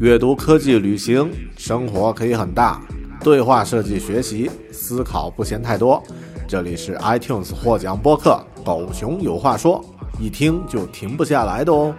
阅读、科技、旅行，生活可以很大。对话设计学习，思考不嫌太多。这里是 iTunes 获奖播客《狗熊有话说》，一听就停不下来的哦。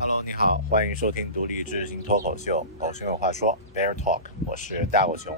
Hello，你好，欢迎收听独立知识型脱口秀《狗熊有话说》（Bear Talk），我是大狗熊。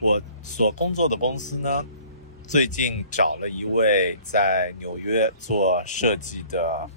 我所工作的公司呢，最近找了一位在纽约做设计的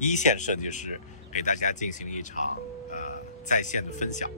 一线设计师，给大家进行一场呃在线的分享。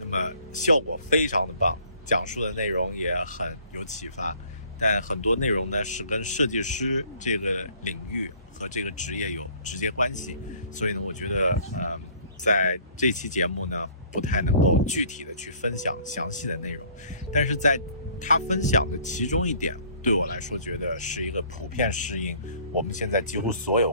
那么效果非常的棒，讲述的内容也很有启发。但很多内容呢是跟设计师这个领域和这个职业有直接关系，所以呢，我觉得呃在这期节目呢。不太能够具体的去分享详细的内容，但是在他分享的其中一点，对我来说觉得是一个普遍适应我们现在几乎所有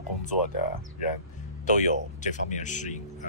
工作的人都有这方面适应呃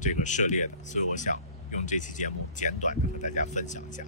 这个涉猎的，所以我想用这期节目简短的和大家分享一下。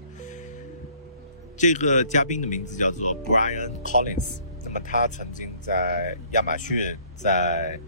这个嘉宾的名字叫做 Brian Collins，那么他曾经在亚马逊在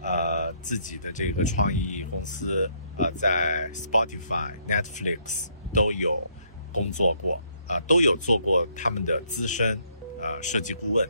呃自己的这个创意公司。呃，在 Spotify、Netflix 都有工作过，呃，都有做过他们的资深呃设计顾问，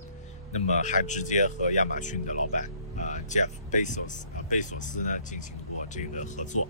那么还直接和亚马逊的老板呃 Jeff Bezos 呃贝索斯呢进行过这个合作，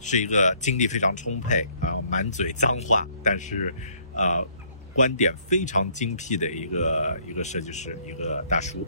是一个精力非常充沛啊，满嘴脏话，但是呃观点非常精辟的一个一个设计师，一个大叔。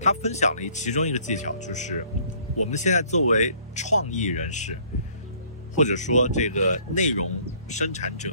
他分享了其中一个技巧，就是我们现在作为创意人士，或者说这个内容生产者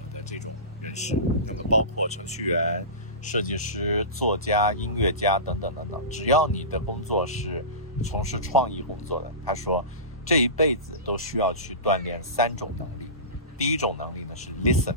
是，那么包括程序员、设计师、作家、音乐家等等等等，只要你的工作是从事创意工作的，他说这一辈子都需要去锻炼三种能力。第一种能力呢是 listen。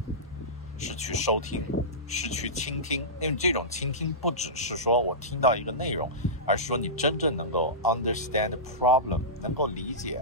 是去收听，是去倾听，因为这种倾听不只是说我听到一个内容，而是说你真正能够 understand problem，能够理解，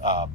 呃，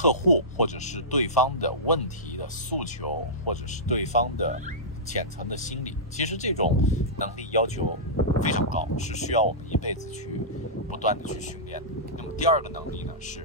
客户或者是对方的问题的诉求，或者是对方的浅层的心理。其实这种能力要求非常高，是需要我们一辈子去不断的去训练。那么第二个能力呢是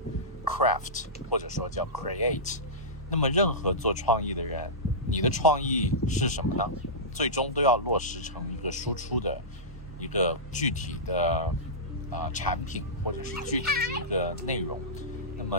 craft，或者说叫 create。那么，任何做创意的人，你的创意是什么呢？最终都要落实成一个输出的一个具体的啊产品，或者是具体的一个内容。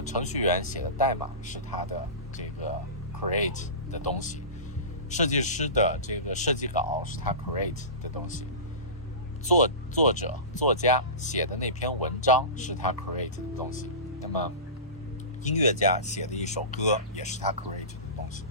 程序员写的代码是他的这个 create 的东西，设计师的这个设计稿是他 create 的东西，作作者作家写的那篇文章是他 create 的东西。那么。音乐家写的一首歌也是他 create 的东西。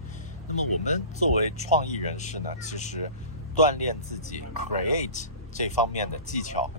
那么我们作为创意人士呢，其实锻炼自己 create 这方面的技巧，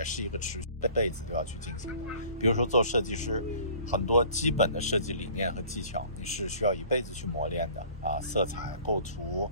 也是一个持续一辈子都要去进行的。比如说做设计师，很多基本的设计理念和技巧，你是需要一辈子去磨练的啊，色彩、构图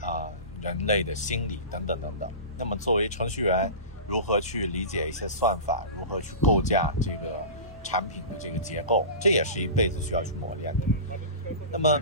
啊，人类的心理等等等等。那么作为程序员，如何去理解一些算法，如何去构架这个？产品的这个结构，这也是一辈子需要去磨练的。那么，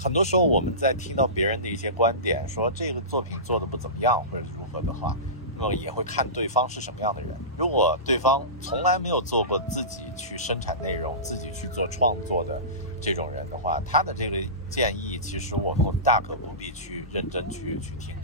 很多时候我们在听到别人的一些观点，说这个作品做的不怎么样，或者如何的话，那么也会看对方是什么样的人。如果对方从来没有做过自己去生产内容、自己去做创作的这种人的话，他的这个建议，其实我们大可不必去认真去去听。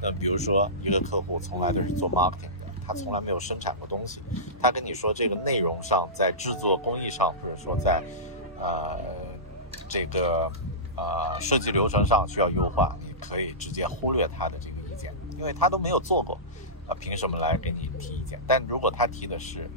那比如说，一个客户从来都是做 marketing 的。他从来没有生产过东西，他跟你说这个内容上，在制作工艺上，或者说在，呃，这个呃设计流程上需要优化，你可以直接忽略他的这个意见，因为他都没有做过，啊，凭什么来给你提意见？但如果他提的是，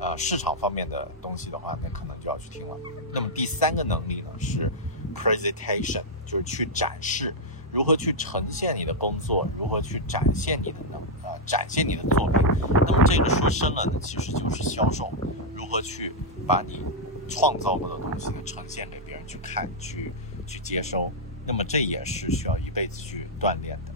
呃，市场方面的东西的话，那可能就要去听了。那么第三个能力呢是 presentation，就是去展示。如何去呈现你的工作？如何去展现你的能啊？展现你的作品？那么这个说深了呢，其实就是销售。如何去把你创造过的东西呢呈现给别人去看、去去接收？那么这也是需要一辈子去锻炼的。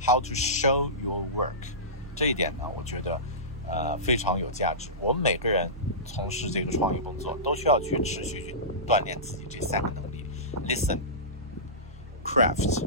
How to show your work？这一点呢，我觉得呃非常有价值。我们每个人从事这个创意工作，都需要去持续去锻炼自己这三个能力：listen，craft。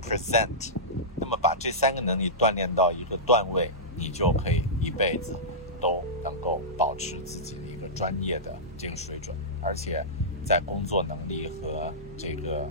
present，那么把这三个能力锻炼到一个段位，你就可以一辈子都能够保持自己的一个专业的这个水准，而且在工作能力和这个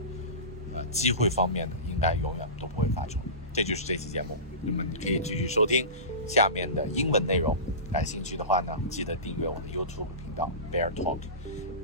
呃机会方面呢，应该永远都不会发愁。这就是这期节目，你们可以继续收听下面的英文内容。感兴趣的话呢，记得订阅我的 YouTube 频道 Bear Talk。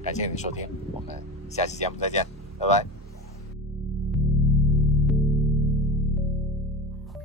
感谢你的收听，我们下期节目再见，拜拜。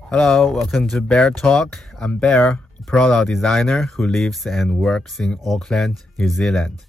Hello, welcome to Bear Talk. I'm Bear, a product designer who lives and works in Auckland, New Zealand.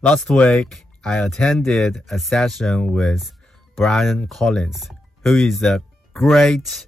Last week, I attended a session with Brian Collins, who is a great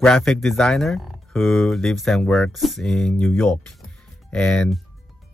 graphic designer who lives and works in New York. And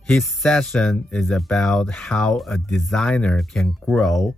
his session is about how a designer can grow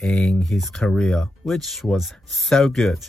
in his career, which was so good.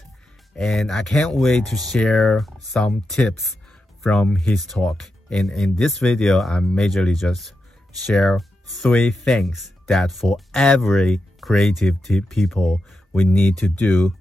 And I can't wait to share some tips from his talk. And in this video, I'm majorly just share three things that for every creative people we need to do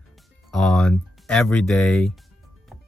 on everyday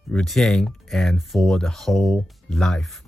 routine and for the whole life.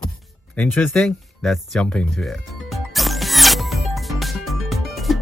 Interesting? Let's jump into it.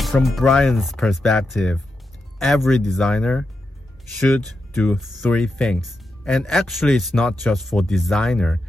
From Brian's perspective, every designer should do three things. And actually, it's not just for designer.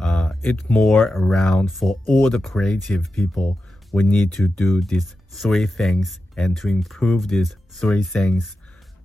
Uh, it's more around for all the creative people. We need to do these three things and to improve these three things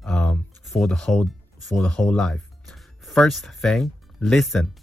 um, for the whole for the whole life. First thing, listen.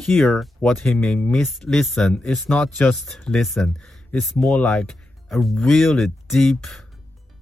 Here, what he means listen is not just listen. It's more like a really deep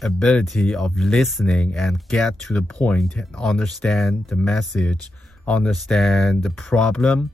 ability of listening and get to the point and understand the message, understand the problem,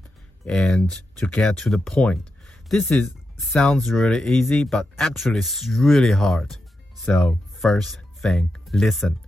and to get to the point. This is sounds really easy, but actually it's really hard. So first thing, listen.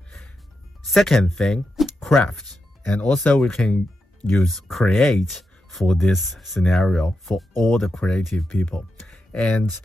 Second thing, craft. And also we can use create for this scenario for all the creative people. And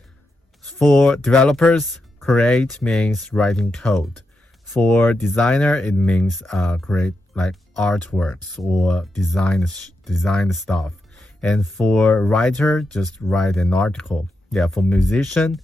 for developers, create means writing code. For designer, it means uh, create like artworks or design design stuff. And for writer, just write an article. Yeah, for musician,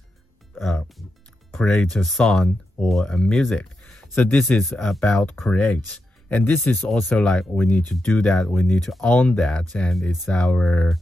uh, create a song or a music. So this is about create. And this is also like we need to do that. We need to own that. And it's our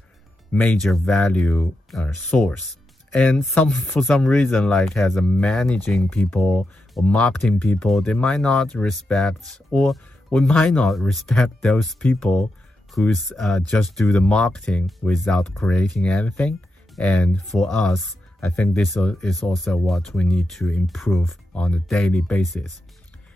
major value uh, source. And some, for some reason, like as a managing people or marketing people, they might not respect or we might not respect those people who's uh, just do the marketing without creating anything. And for us, I think this is also what we need to improve on a daily basis.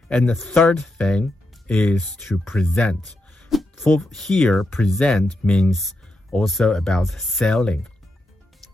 And the third thing is to present. For here, present means also about selling.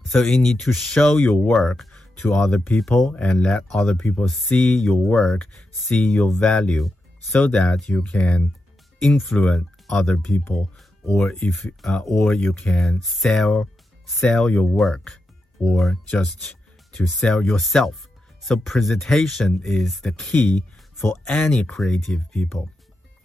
So you need to show your work to other people and let other people see your work, see your value so that you can influence other people or if uh, or you can sell sell your work or just to sell yourself. So presentation is the key for any creative people.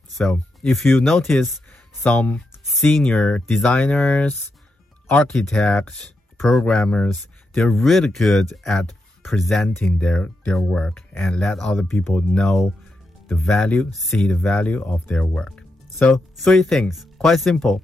So if you notice some senior designers, architects, programmers, they're really good at presenting their, their work and let other people know the value, see the value of their work. So three things, quite simple.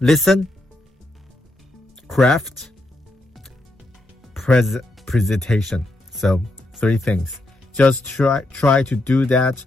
Listen, craft, pres presentation. So three things. Just try try to do that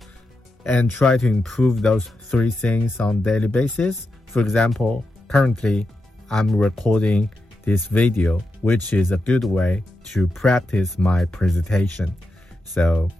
and try to improve those three things on a daily basis. For example, currently I'm recording this video, which is a good way to practice my presentation. So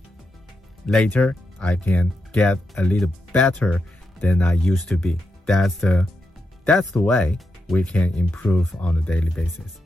later I can get a little better than I used to be. That's the that's the way we can improve on a daily basis.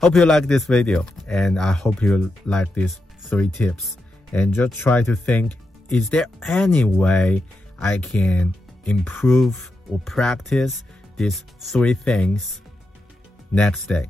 Hope you like this video and I hope you like these three tips and just try to think, is there any way I can improve or practice these three things next day?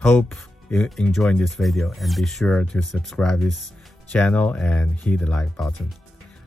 Hope you enjoying this video and be sure to subscribe this channel and hit the like button.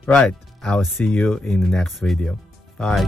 Right, I'll see you in the next video. Bye.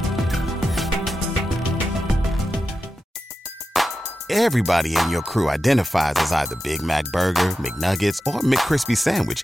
Everybody in your crew identifies as either Big Mac Burger, McNuggets, or McCrispy Sandwich.